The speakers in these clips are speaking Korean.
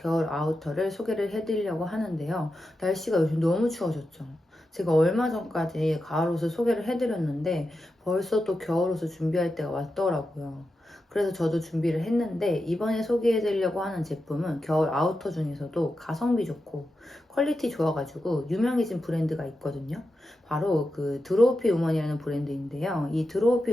겨울 아우터를 소개를 해드리려고 하는데요. 날씨가 요즘 너무 추워졌죠. 제가 얼마 전까지 가을 옷을 소개를 해드렸는데 벌써 또 겨울 옷을 준비할 때가 왔더라고요. 그래서 저도 준비를 했는데 이번에 소개해드리려고 하는 제품은 겨울 아우터 중에서도 가성비 좋고 퀄리티 좋아가지고 유명해진 브랜드가 있거든요. 바로 그 드로우피 우먼이라는 브랜드인데요. 이 드로우피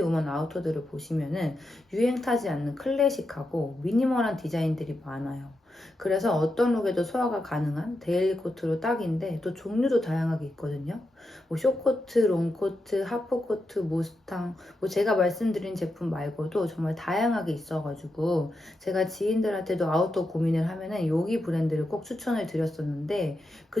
우먼 아우터들을 보시면은 유행 타지 않는 클래식하고 미니멀한 디자인들이 많아요. 그래서 어떤 룩에도 소화가 가능한 데일리 코트로 딱인데 또 종류도 다양하게 있거든요. 뭐 쇼코트, 롱코트, 하프코트, 모스탕 뭐 제가 말씀드린 제품 말고도 정말 다양하게 있어가지고 제가 지인들한테도 아웃도어 고민을 하면은 여기 브랜드를 꼭 추천을 드렸었는데 그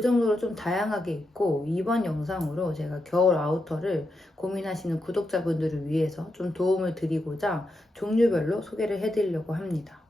정도로 좀 다양하게 있고 이번 영상으로 제가 겨울 아우터를 고민하시는 구독자분들을 위해서 좀 도움을 드리고자 종류별로 소개를 해드리려고 합니다.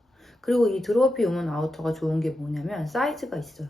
그리고 이 드로피 우먼 아우터가 좋은 게 뭐냐면 사이즈가 있어요.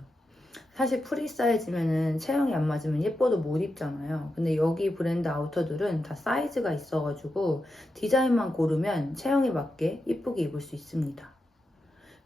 사실 프리 사이즈면은 체형이 안 맞으면 예뻐도 못 입잖아요. 근데 여기 브랜드 아우터들은 다 사이즈가 있어가지고 디자인만 고르면 체형에 맞게 이쁘게 입을 수 있습니다.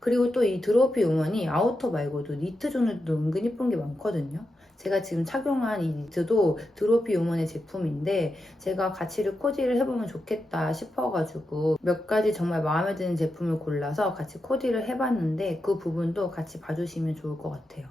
그리고 또 이 드로피 우먼이 아우터 말고도 니트 종류도 은근 이쁜 게 많거든요. 제가 지금 착용한 이 니트도 드로피 우먼의 제품인데 제가 같이를 코디를 해보면 좋겠다 싶어가지고 몇 가지 정말 마음에 드는 제품을 골라서 같이 코디를 해봤는데 그 부분도 같이 봐주시면 좋을 것 같아요.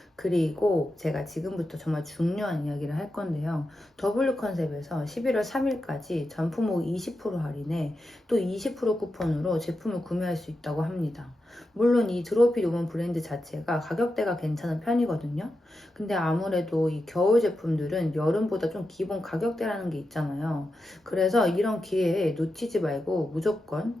그리고 제가 지금부터 정말 중요한 이야기를 할 건데요. W 컨셉에서 11월 3일까지 전품목 20% 할인에 또 20% 쿠폰으로 제품을 구매할 수 있다고 합니다. 물론 이 드로피 로먼 브랜드 자체가 가격대가 괜찮은 편이거든요. 근데 아무래도 이 겨울 제품들은 여름보다 좀 기본 가격대라는 게 있잖아요. 그래서 이런 기회에 놓치지 말고 무조건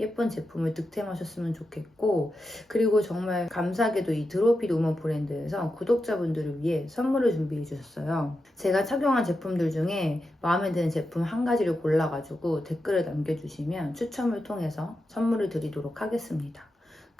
예쁜 제품을 득템하셨으면 좋겠고 그리고 정말 감사하게도 이 드로피 로먼 브랜드에서 구독자분들을 위해 선물을 준비해 주셨어요. 제가 착용한 제품들 중에 마음에 드는 제품 한 가지를 골라가지고 댓글을 남겨주시면 추첨을 통해서 선물을 드리도록 하겠습니다.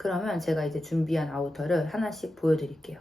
그러면 제가 이제 준비한 아우터를 하나씩 보여드릴게요.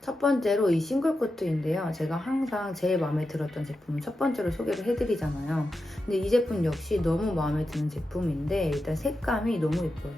첫 번째로 이 싱글 코트인데요. 제가 항상 제일 마음에 들었던 제품은 첫 번째로 소개를 해드리잖아요. 근데 이 제품 역시 너무 마음에 드는 제품인데 일단 색감이 너무 예뻐요.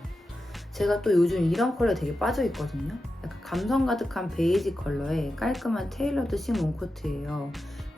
제가 또 요즘 이런 컬러에 되게 빠져 있거든요. 약간 감성 가득한 베이지 컬러에 깔끔한 테일러드 싱 롱코트예요.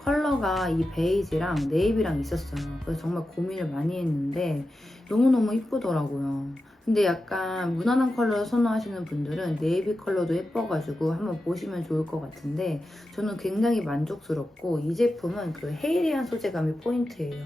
컬러가 이 베이지랑 네이비랑 있었어요. 그래서 정말 고민을 많이 했는데 너무너무 이쁘더라고요. 근데 약간 무난한 컬러 선호하시는 분들은 네이비 컬러도 예뻐가지고 한번 보시면 좋을 것 같은데 저는 굉장히 만족스럽고 이 제품은 그 헤이리한 소재감이 포인트예요.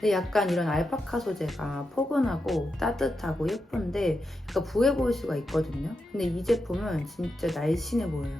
근데 약간 이런 알파카 소재가 포근하고 따뜻하고 예쁜데 약간 부해 보일 수가 있거든요. 근데 이 제품은 진짜 날씬해 보여요.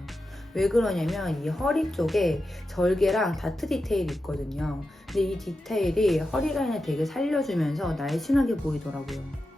왜 그러냐면 이 허리 쪽에 절개랑 다트 디테일이 있거든요. 근데 이 디테일이 허리 라인을 되게 살려주면서 날씬하게 보이더라고요.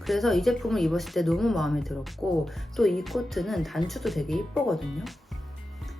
그래서 이 제품을 입었을 때 너무 마음에 들었고 또 이 코트는 단추도 되게 이쁘거든요.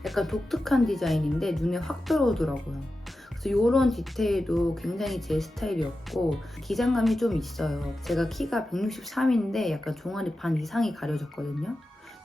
약간 독특한 디자인인데 눈에 확 들어오더라고요. 그래서 이런 디테일도 굉장히 제 스타일이었고 기장감이 좀 있어요. 제가 키가 163인데 약간 종아리 반 이상이 가려졌거든요.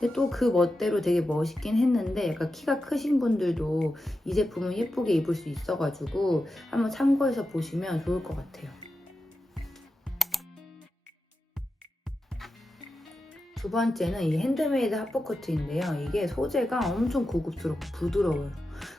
근데 또 그 멋대로 되게 멋있긴 했는데 약간 키가 크신 분들도 이 제품을 예쁘게 입을 수 있어가지고 한번 참고해서 보시면 좋을 것 같아요. 두 번째는 이 핸드메이드 하프커트인데요. 이게 소재가 엄청 고급스럽고 부드러워요.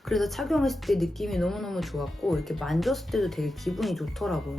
그래서 착용했을 때 느낌이 너무너무 좋았고 이렇게 만졌을 때도 되게 기분이 좋더라고요.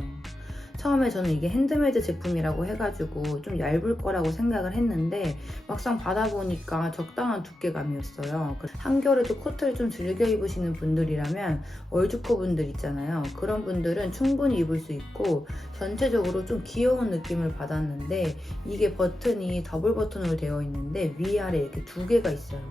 처음에 저는 이게 핸드메이드 제품이라고 해가지고 좀 얇을 거라고 생각을 했는데 막상 받아보니까 적당한 두께감이었어요. 그 한겨울에도 코트를 좀 즐겨 입으시는 분들이라면 얼주코 분들 있잖아요. 그런 분들은 충분히 입을 수 있고 전체적으로 좀 귀여운 느낌을 받았는데 이게 버튼이 더블 버튼으로 되어 있는데 위아래 이렇게 두 개가 있어요.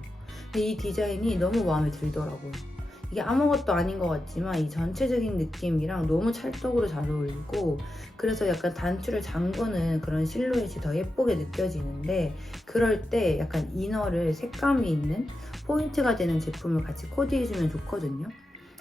근데 이 디자인이 너무 마음에 들더라고요. 이게 아무것도 아닌 것 같지만 이 전체적인 느낌이랑 너무 찰떡으로 잘 어울리고 그래서 약간 단추를 잠그는 그런 실루엣이 더 예쁘게 느껴지는데 그럴 때 약간 이너를 색감이 있는 포인트가 되는 제품을 같이 코디해주면 좋거든요.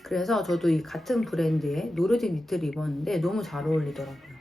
그래서 저도 이 같은 브랜드의 노르딕 니트를 입었는데 너무 잘 어울리더라고요.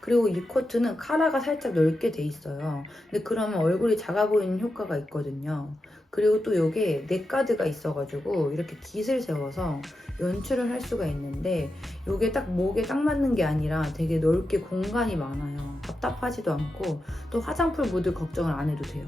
그리고 이 코트는 카라가 살짝 넓게 돼 있어요. 근데 그러면 얼굴이 작아 보이는 효과가 있거든요. 그리고 또 이게 넥가드가 있어가지고 이렇게 깃을 세워서 연출을 할 수가 있는데 이게 딱 목에 딱 맞는 게 아니라 되게 넓게 공간이 많아요. 답답하지도 않고 또 화장품 묻을 걱정을 안 해도 돼요.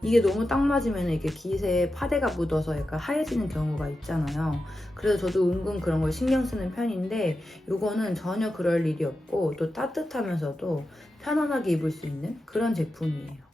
이게 너무 딱 맞으면 이게 깃에 파데가 묻어서 약간 하얘지는 경우가 있잖아요. 그래서 저도 은근 그런 걸 신경 쓰는 편인데 이거는 전혀 그럴 일이 없고 또 따뜻하면서도 편안하게 입을 수 있는 그런 제품이에요.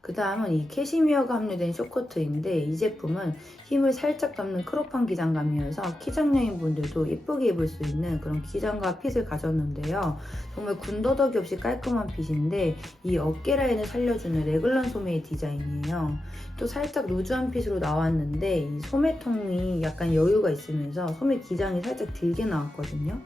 그 다음은 이 캐시미어가 함유된 쇼코트인데 이 제품은 힘을 살짝 담는 크롭한 기장감이어서 키장녀인 분들도 예쁘게 입을 수 있는 그런 기장과 핏을 가졌는데요. 정말 군더더기 없이 깔끔한 핏인데 이 어깨 라인을 살려주는 레글런 소매의 디자인이에요. 또 살짝 루즈한 핏으로 나왔는데 이 소매통이 약간 여유가 있으면서 소매 기장이 살짝 길게 나왔거든요.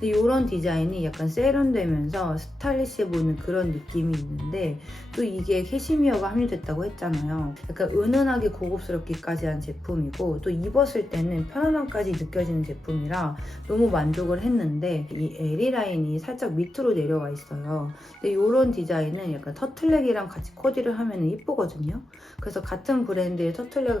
근데 이런 디자인이 약간 세련되면서 스타일리시해 보이는 그런 느낌이 있는데 또 이게 캐시미어가 함유됐다고 했잖아요. 약간 은은하게 고급스럽기까지 한 제품이고 또 입었을 때는 편안함까지 느껴지는 제품이라 너무 만족을 했는데 이 에리 라인이 살짝 밑으로 내려와 있어요. 근데 이런 디자인은 약간 터틀넥이랑 같이 코디를 하면 이쁘거든요. 그래서 같은 브랜드의 터틀넥을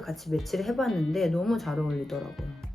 같이 매치를 해봤는데 너무 잘 어울리더라고요.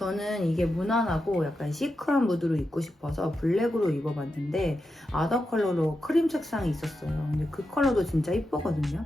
저는 이게 무난하고 약간 시크한 무드로 입고 싶어서 블랙으로 입어봤는데 아더 컬러로 크림 색상이 있었어요. 근데 그 컬러도 진짜 이쁘거든요.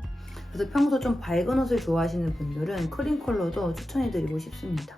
그래서 평소 좀 밝은 옷을 좋아하시는 분들은 크림 컬러도 추천해드리고 싶습니다.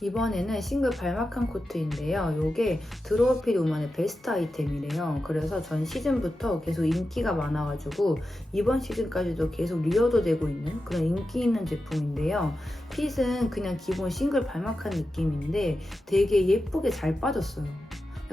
이번에는 싱글 발막한 코트인데요. 이게 드로우핏 우먼의 베스트 아이템이래요. 그래서 전 시즌부터 계속 인기가 많아가지고 이번 시즌까지도 계속 리어도 되고 있는 그런 인기 있는 제품인데요. 핏은 그냥 기본 싱글 발막한 느낌인데 되게 예쁘게 잘 빠졌어요.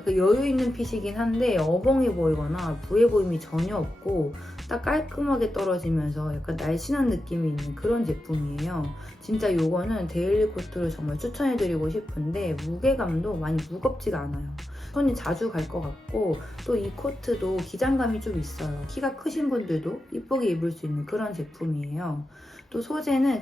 약간 여유 있는 핏이긴 한데 어벙해 보이거나 부해 보임이 전혀 없고 딱 깔끔하게 떨어지면서 약간 날씬한 느낌이 있는 그런 제품이에요. 진짜 이거는 데일리 코트를 정말 추천해드리고 싶은데 무게감도 많이 무겁지가 않아요. 손이 자주 갈 것 같고 또 이 코트도 기장감이 좀 있어요. 키가 크신 분들도 이쁘게 입을 수 있는 그런 제품이에요. 또 소재는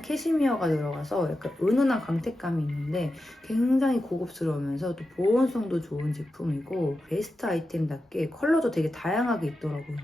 캐시미어가 들어가서 약간 은은한 광택감이 있는데 굉장히 고급스러우면서 또 보온성도 좋은 제품이고 베스트 아이템답게 컬러도 되게 다양하게 있더라고요.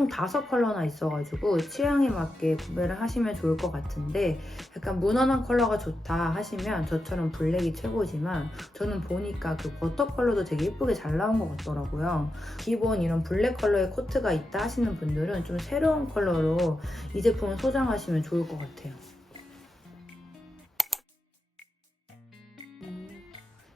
총 다섯 컬러나 있어가지고 취향에 맞게 구매를 하시면 좋을 것 같은데 약간 무난한 컬러가 좋다 하시면 저처럼 블랙이 최고지만 저는 보니까 그 버터 컬러도 되게 예쁘게 잘 나온 것 같더라고요. 기본 이런 블랙 컬러의 코트가 있다 하시는 분들은 좀 새로운 컬러로 이 제품을 소장하시면 좋을 것 같아요.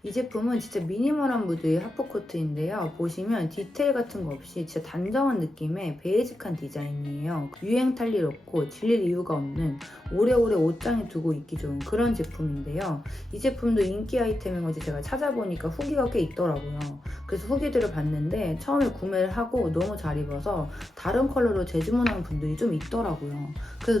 이 제품은 진짜 미니멀한 무드의 하프코트인데요. 보시면 디테일 같은 거 없이 진짜 단정한 느낌의 베이직한 디자인이에요. 유행 탈 일 없고 질릴 이유가 없는 오래오래 옷장에 두고 입기 좋은 그런 제품인데요. 이 제품도 인기 아이템인 건지 제가 찾아보니까 후기가 꽤 있더라고요. 그래서 후기들을 봤는데 처음에 구매를 하고 너무 잘 입어서 다른 컬러로 재주문한 분들이 좀 있더라고요. 그래서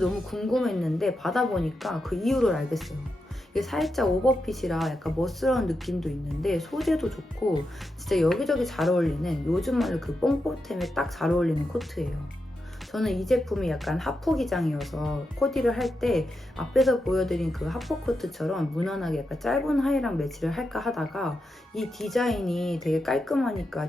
너무 궁금했는데 받아보니까 그 이유를 알겠어요. 이게 살짝 오버핏이라 약간 멋스러운 느낌도 있는데 소재도 좋고 진짜 여기저기 잘 어울리는 요즘 말로 그 뽕뽀템에 딱 잘 어울리는 코트예요. 저는 이 제품이 약간 하프 기장이어서 코디를 할 때 앞에서 보여드린 그 하프 코트처럼 무난하게 약간 짧은 하의랑 매치를 할까 하다가 이 디자인이 되게 깔끔하니까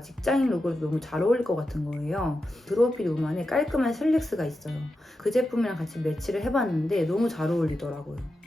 직장인 룩으로 너무 잘 어울릴 것 같은 거예요. 드로우핏 우만에 깔끔한 슬랙스가 있어요. 그 제품이랑 같이 매치를 해봤는데 너무 잘 어울리더라고요.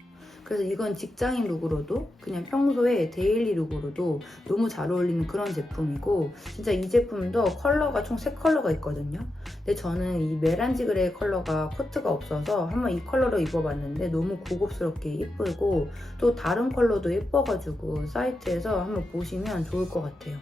그래서 이건 직장인 룩으로도 그냥 평소에 데일리 룩으로도 너무 잘 어울리는 그런 제품이고 진짜 이 제품도 컬러가 총 3컬러가 있거든요. 근데 저는 이 메란지 그레이 컬러가 코트가 없어서 한번 이 컬러로 입어봤는데 너무 고급스럽게 예쁘고 또 다른 컬러도 예뻐가지고 사이트에서 한번 보시면 좋을 것 같아요.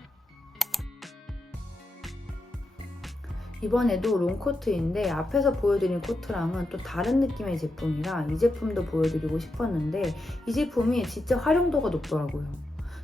이번에도 롱코트인데 앞에서 보여드린 코트랑은 또 다른 느낌의 제품이라 이 제품도 보여드리고 싶었는데 이 제품이 진짜 활용도가 높더라고요.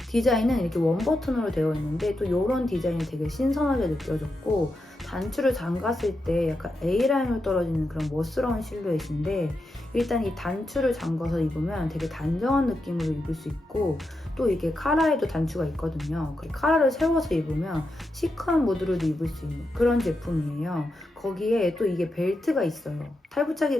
디자인은 이렇게 원 버튼으로 되어 있는데 또 이런 디자인이 되게 신선하게 느껴졌고 단추를 잠갔을 때 약간 A라인으로 떨어지는 그런 멋스러운 실루엣인데 일단 이 단추를 잠궈서 입으면 되게 단정한 느낌으로 입을 수 있고 또 이게 카라에도 단추가 있거든요. 그 카라를 세워서 입으면 시크한 모드로도 입을 수 있는 그런 제품이에요. 거기에 또 이게 벨트가 있어요. 탈부착이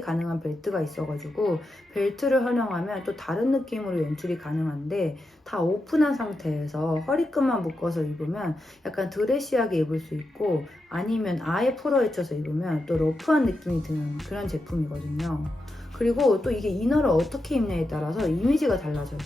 가능한 벨트가 있어가지고 벨트를 활용하면 또 다른 느낌으로 연출이 가능한데 다 오픈한 상태에서 허리끈만 묶어서 입으면 약간 드레시하게 입을 수 있고 아니면 아예 풀어헤쳐서 입으면 또 러프한 느낌이 드는 그런 제품이거든요. 그리고 또 이게 이너를 어떻게 입냐에 따라서 이미지가 달라져요.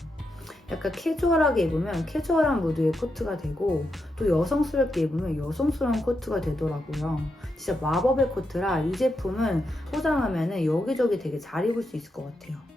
약간 캐주얼하게 입으면 캐주얼한 무드의 코트가 되고 또 여성스럽게 입으면 여성스러운 코트가 되더라고요. 진짜 마법의 코트라 이 제품은 소장하면 여기저기 되게 잘 입을 수 있을 것 같아요.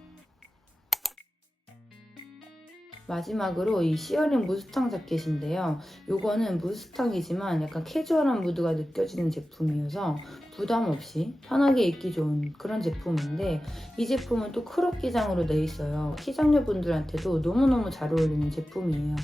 마지막으로 이 시어링 무스탕 자켓인데요. 요거는 무스탕이지만 약간 캐주얼한 무드가 느껴지는 제품이어서 부담 없이 편하게 입기 좋은 그런 제품인데 이 제품은 또 크롭 기장으로 돼 있어요. 키장녀 분들한테도 너무너무 잘 어울리는 제품이에요.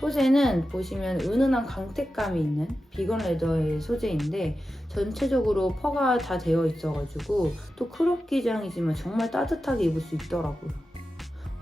소재는 보시면 은은한 강택감이 있는 비건 레더의 소재인데 전체적으로 퍼가 다 되어 있어가지고 또 크롭 기장이지만 정말 따뜻하게 입을 수 있더라고요.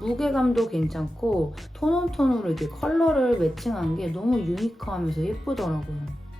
무게감도 괜찮고 톤온톤으로 이렇게 컬러를 매칭한 게 너무 유니크하면서 예쁘더라고요.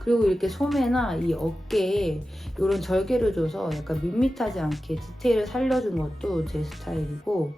그리고 이렇게 소매나 이 어깨에 이런 절개를 줘서 약간 밋밋하지 않게 디테일을 살려준 것도 제 스타일이고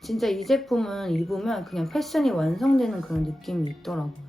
진짜 이 제품은 입으면 그냥 패션이 완성되는 그런 느낌이 있더라고요.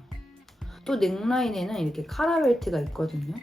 또 넥라인에는 이렇게 카라벨트가 있거든요.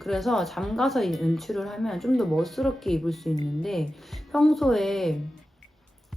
그래서 잠가서 이 연출을 하면 좀 더 멋스럽게 입을 수 있는데 평소에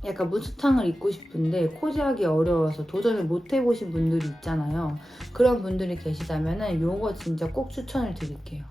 약간 무스탕을 입고 싶은데 코디하기 어려워서 도전을 못 해보신 분들이 있잖아요. 그런 분들이 계시다면 요거 진짜 꼭 추천을 드릴게요.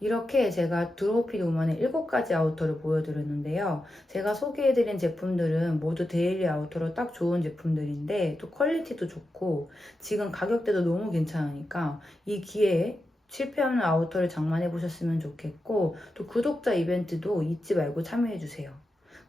이렇게 제가 드로우핏 우먼의 7가지 아우터를 보여드렸는데요. 제가 소개해드린 제품들은 모두 데일리 아우터로 딱 좋은 제품들인데 또 퀄리티도 좋고 지금 가격대도 너무 괜찮으니까 이 기회에 실패하는 아우터를 장만해 보셨으면 좋겠고 또 구독자 이벤트도 잊지 말고 참여해주세요.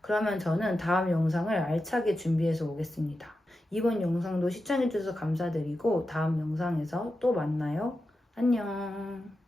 그러면 저는 다음 영상을 알차게 준비해서 오겠습니다. 이번 영상도 시청해주셔서 감사드리고 다음 영상에서 또 만나요. 안녕.